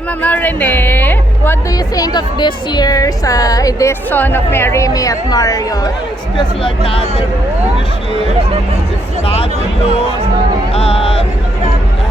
Hi, Mama Rene. What do you think of this year's uh, edition of Marry Me at Marriott? It's just like the other previous years. It's fabulous. Um,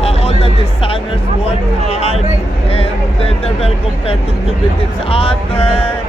uh, all the designers work hard and they're, they're very competitive with each other.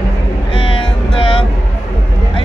And um, I,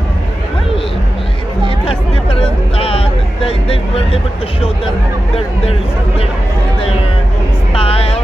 well, it, it has different. Uh, they, they were able to show their their their their, their styles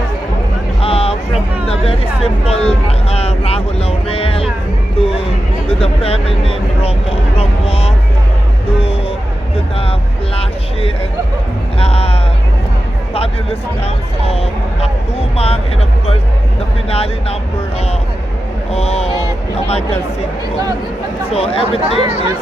Michael Cinco. So everything is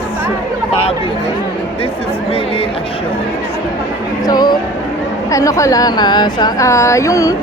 fabulous. This is really a show. So, ano ka lang ah, sa, ah, yung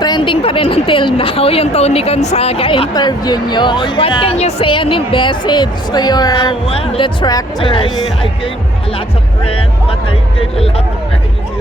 trending pa rin until now, yung Tony Gonzaga interview nyo. Oh, yeah. What can you say any message to your Uh, well, detractors? I, I, I gained lots of friends, but I gained a lot of enemies.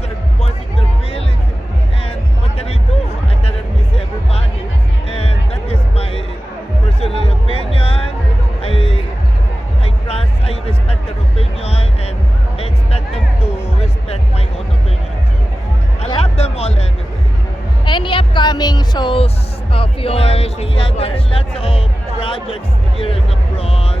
Upcoming shows of yours? Well, yeah, there are lots of projects here and abroad,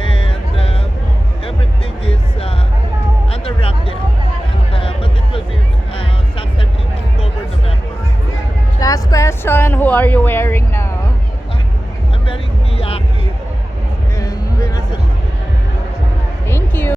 and uh, everything is uh, under wrap yet. And, uh, but it will be uh, sometime in October, November. Last question, who are you wearing now?